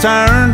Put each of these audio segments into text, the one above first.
turn.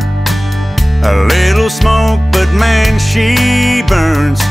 A little smoke, but man, she burns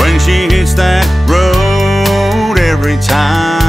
When she hits that road every time.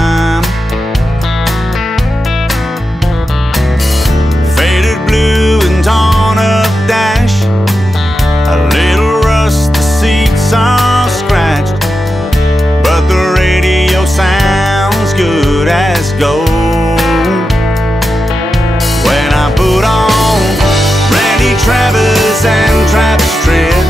and traps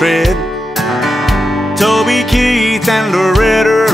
tread. Toby Keith and Loretta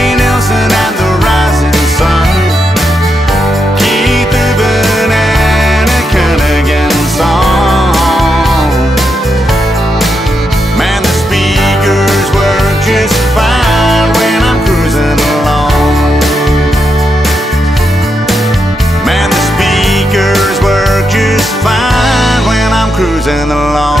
cruising along.